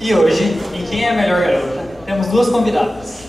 E hoje, em Quem é a Melhor Garota, temos duas convidadas.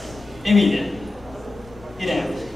Emília. Irene.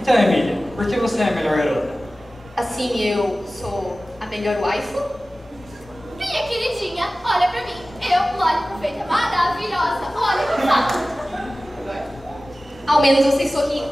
Então, Emília, por que você é a melhor garota? Assim eu sou a melhor waifu? Minha queridinha, olha pra mim. Eu, Loli, feita maravilhosa. Olha que fala. Ao menos você sorri.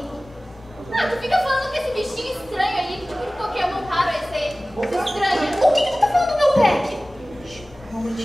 Ah, tu fica falando que esse bichinho estranho aí, que tipo de Pokémon raro é esse aí? Estranho. O que, que tu tá falando do meu pack?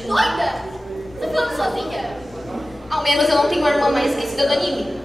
Doida? Você tá falando sozinha? Ao menos eu não tenho a irmã mais esquecida do anime.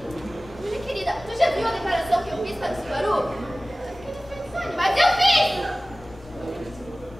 Minha querida, tu já viu a declaração que eu fiz para o Subaru? Mas eu fiz!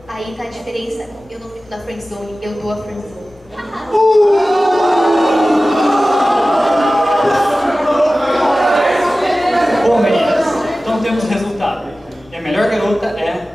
Aí tá a diferença. Eu não fico na friendzone, eu dou a friendzone. Bom, meninas, então temos o resultado. E a melhor garota é